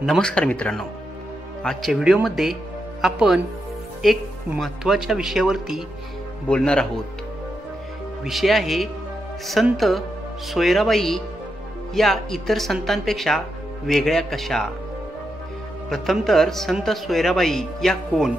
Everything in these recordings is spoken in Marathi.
नमस्कार मित्रांनो. आजच्या व्हिडिओमध्ये आपण एक महत्त्वाच्या विषयावरती बोलणार आहोत. विषय आहे संत सोयराबाई या इतर संतांपेक्षा वेगळ्या कशा? प्रथम तर संत सोयराबाई या कोण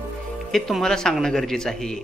हे तुम्हाला सांगणं गरजेचं आहे.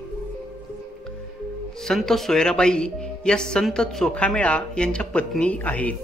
संत सोयराबाई या संत चोखामेळा यांच्या पत्नी आहेत.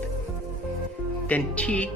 त्यांची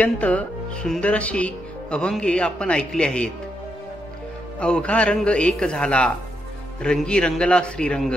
अत्यंत सुंदर अशी अभंगे आपण ऐकली आहेत. अवघा रंग एक झाला रंगी रंगला श्रीरंग.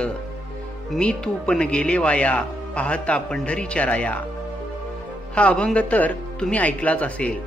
मी तू पण गेले वाया पाहता पंढरीच्या राया. हा अभंग तर तुम्ही ऐकलाच असेल.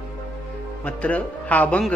मात्र हा अभंग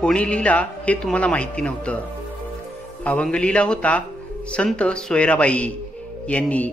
कोणी लिहिला हे तुम्हाला माहिती नव्हतं. अभंग लिहिला होता संत सोयराबाई यांनी.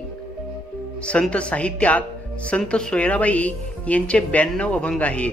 संत साहित्यात संत सोयराबाई यांचे ब्याण्णव अभंग आहेत.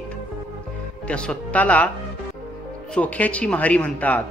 त्या स्वतःला चोख्याची महारी म्हणतात.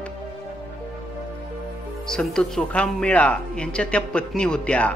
संत चोखा मेळा यांच्या त्या पत्नी होत्या.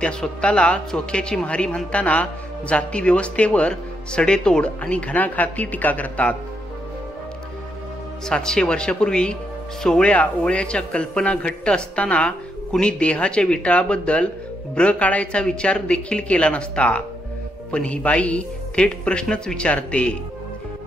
त्या स्वतःला चोख्याची महारी म्हणताना जाती व्यवस्थेवर सडेतोड आणि घणाघाती टीका करतात. सातशे वर्षापूर्वी सोहळ्या ओळ्याच्या कल्पना घट्ट असताना कुणी देहाच्या विटाळाबद्दल ब्र काढायचा विचार देखील केला नसता. पण ही बाई थेट प्रश्नच विचारते.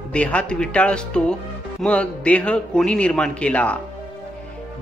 देहात विटाळ असतो मग देह कोणी निर्माण केला?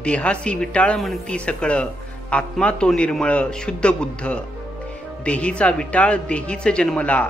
देहासी विटाळ म्हणती सकळ आत्मा तो निर्मळ शुद्ध बुद्ध. देहीचा विटाळ देहीच जन्मला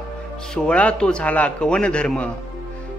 सोळा तो झाला कवन धर्म.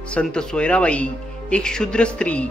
संत सोयराबाई एक शूद्र स्त्री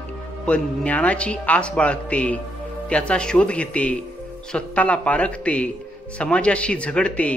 पण ज्ञानाची आस बाळगते त्याचा शोध घेते स्वतःला पारखते समाजाशी झगडते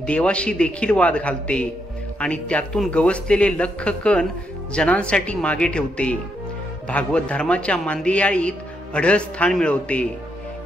देवाशी देखील वाद घालते आणि त्यातून गवसलेले लख कण जनांसाठी मागे ठेवते. भागवत धर्माच्या मांदियाळीत अढळ स्थान मिळवते.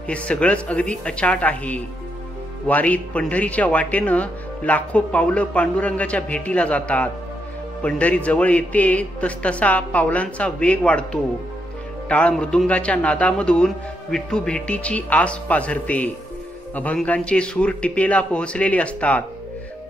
हे सगळंच अगदी अचाट आहे. वारीत पंढरीच्या वाटेनं लाखो पावलं पांडुरंगाच्या भेटीला जातात. पंढरी जवळ येते तसतसा पावलांचा वेग वाढतो. टाळ मृदुंगाच्या नादामधून विठ्ठू भेटीची आस पाझरते. अभंगांचे सूर टिपेला पोहोचलेले असतात.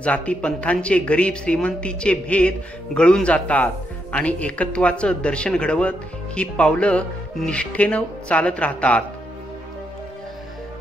जाती पंथांचे गरीब श्रीमंतीचे भेद गळून जातात आणि एकत्वाचं दर्शन घडवत ही पावलं निष्ठेनं चालत राहतात.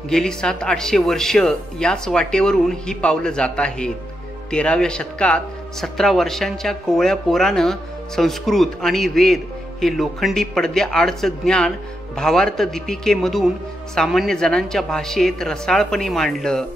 गेली सात आठशे वर्ष याच वाटेवरून ही पावलं जात आहेत. तेराव्या शतकात सतरा वर्षांच्या कोवळ्या पोरानं संस्कृत आणि वेद हे लोखंडी पडद्या आडचं ज्ञान भावार्थ दीपिकेमधून सामान्य जणांच्या भाषेत रसाळपणे मांडलं.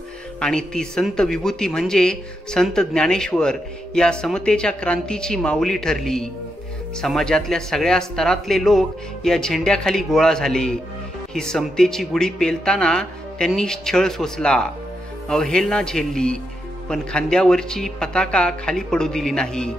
आणि ती संत विभूती म्हणजे संत ज्ञानेश्वर या समतेच्या क्रांतीची माऊली ठरली. समाजातल्या सगळ्या स्तरातले लोक या झेंड्याखाली गोळा झाले. ही समतेची गुढी पेलताना त्यांनी छळ सोसला. अवहेलना झेलली पण खांद्यावरची पताका खाली पडू दिली नाही.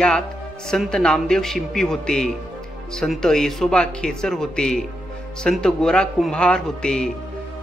यात संत नामदेव शिंपी होते संत येसोबा खेचर होते संत गोरा कुंभार होते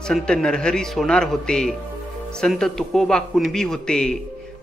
संत नरहरी सोनार होते संत तुकोबा कुणबी होते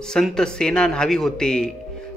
संत सेना न्हावी होते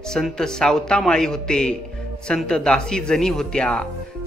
संत सावतामाळी होते संत दासी जनी होत्या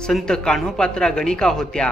संत कान्होपात्रा गणिका होत्या.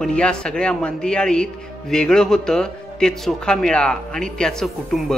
पण या सगळ्या मंदियाळीत वेगळं होतं ते चोखा मेळा आणि त्याचं कुटुंब.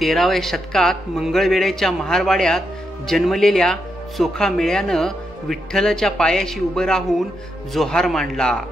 तेराव्या शतकात मंगळवेड्याच्या महारवाड्यात जन्मलेल्या चोखा मेळ्यानं विठ्ठलाच्या पायाशी उभं राहून जोहार मांडला.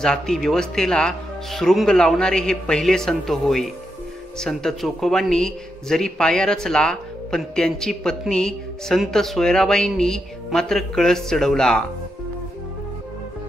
जाती व्यवस्थेला सुरुंग लावणारे हे पहिले संत होय. संत चोखोबांनी जरी पाया रचला पण त्यांची पत्नी संत सोयराबाईंनी मात्र कळस चढवला.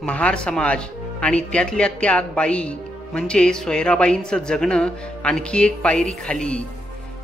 महार समाज आणि त्यातल्या त्यात बाई म्हणजे सोयराबाईंचं जगणं आणखी एक पायरी खाली.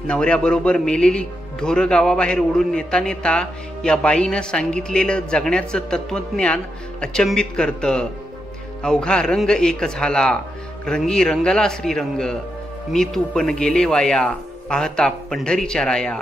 नवऱ्याबरोबर मेलेली ढोरं गावाबाहेर ओढून नेता नेता या बाईनं सांगितलेलं जगण्याचं तत्वज्ञान अचंबित करतं. अवघा रंग एक झाला. रंगी रंगला श्रीरंग. मी तू पण गेले वाया. पाहता पंढरीच्या राया.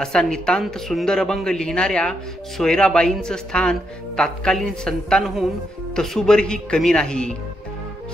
असा नितांत सुंदर अभंग लिहिणाऱ्या सोयराबाईंचं स्थान तात्कालीन संतांहून तसुबरही कमी नाही.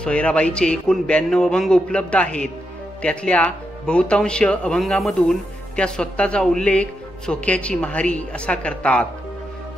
सोयराबाईचे एकूण ब्याण्णव अभंग उपलब्ध आहेत. त्यातल्या बहुतांश अभंगामधून त्या स्वतःचा उल्लेख चोख्याची महारी असा करतात.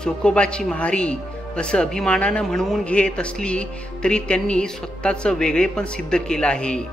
चोकोबाची महारी असं अभिमानानं म्हणवून घेत असली तरी त्यांनी स्वतःचं वेगळेपण सिद्ध केलं आहे.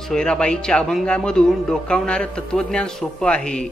सोयराबाईच्या अभंगामधून डोकावणारं तत्वज्ञान सोपं आहे.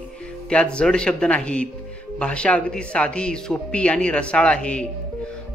त्यात जड शब्द नाहीत. भाषा अगदी साधी सोपी आणि रसाळ आहे.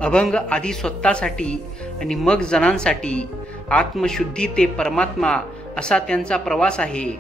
अभंग आधी स्वतःसाठी आणि मग जणांसाठी आत्मशुद्धी ते परमात्मा असा त्यांचा प्रवास आहे.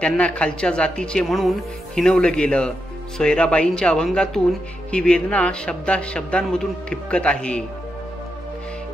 त्यांना खालच्या जातीचे म्हणून हिनवलं गेलं. सोयराबाईंच्या अभंगातून ही वेदना शब्दा शब्दांमधून ठिपकत आहे.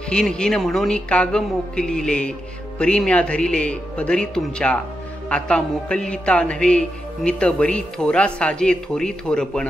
हिन हिन म्हणून काग मोकलिले परी म्या धरिले पदरी तुमच्या. आता मोकलिता नव्हे नित बरी थोरा साजे थोरी थोरपण.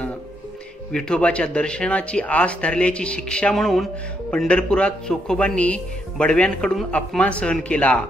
विठोबाच्या दर्शनाची आस धरल्याची शिक्षा म्हणून पंढरपुरात चोखोबांनी बडव्यांकडून अपमान सहन केला.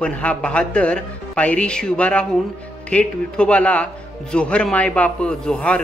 पण हा बहादर पायरीशी उभा राहून थेट विठोबाला जोहर मायबाप जोहार.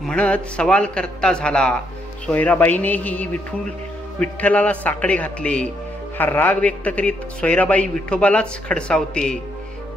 म्हणत सवाल करता झाला. सोयराबाईनेही विठुल विठ्ठलाला साकडे घातले. हा राग व्यक्त करीत सोयराबाई विठोबालाच खडसावते.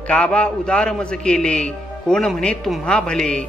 काबा उदार मज केले कोण म्हणे तुम्हा भले?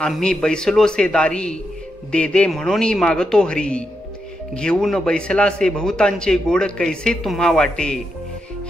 आम्ही बैसलोसे दारी दे दे म्हणून मागतो हरी. घेऊन बैसलासे बहुतांचे गोड कैसे तुम्हा वाटे?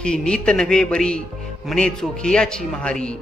ही नीत नव्हे बरी म्हणे चोखियाची महारी.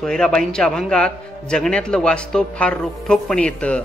सोयराबाईंच्या अभंगात जगण्यातलं वास्तव फार रोखठोकपणे येतं.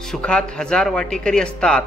सुखात हजार वाटेकरी असतात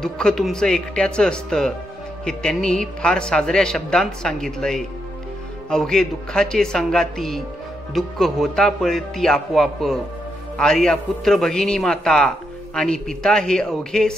दुःख तुमचं एकट्याचं असतं हे त्यांनी फार साजऱ्या शब्दांत सांगितलंय. अवघे दुःखाचे सांगाती दुःख होता पळती आपोआप. आर्या पुत्र भगिनी माता आणि पिता हे अवघे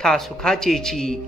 था सुखाचेची.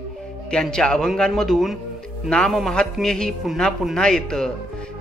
त्यांच्या अभंगांमधून नाममहात्म्यही पुन्हा पुन्हा येतं.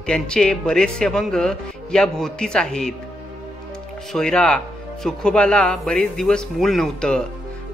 त्यांचे बरेचसे अभंग या भोवतीच आहेत. सोयरा सुखोबाला बरेच दिवस मूल नव्हतं.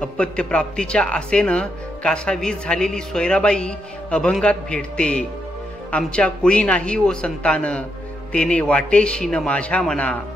अपत्य प्राप्तीच्या आसेनं कासावीस झालेली सोयराबाई अभंगात भेटते. आमच्या कुळी नाही ओ संतान तेने वाटे शिन माझ्या मना.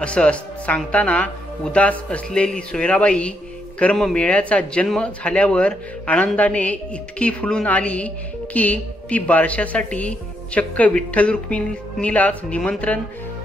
असं सांगताना उदास असलेली सोयराबाई कर्ममेळ्याचा जन्म झाल्यावर आनंदाने इतकी फुलून आली की ती बारशासाठी चक्क विठ्ठल रुक्मिणीलाच निमंत्रण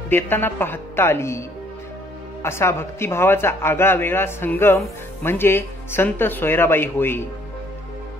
देताना पाहता आली. असा भक्तिभावाचा आगळा वेगळा संगम म्हणजे संत सोयराबाई होय.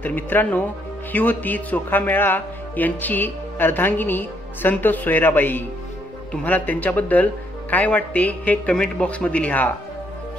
तर मित्रांनो ही होती चोखामेळा यांची अर्धांगिनी संत सोयराबाई. तुम्हाला त्यांच्याबद्दल काय वाटते हे कमेंट बॉक्समध्ये लिहा.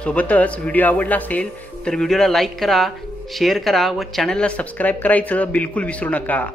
सोबतच व्हिडिओ आवडला असेल तर व्हिडिओला लाईक करा शेअर करा व चॅनलला सबस्क्राईब करायचं बिलकुल विसरू नका.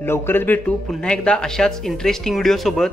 लवकरच भेटू पुन्हा एकदा अशाच इंटरेस्टिंग व्हिडिओसोबत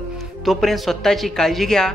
तोपर्यंत स्वतःची काळजी घ्या.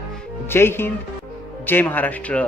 जय हिंद जय महाराष्ट्र.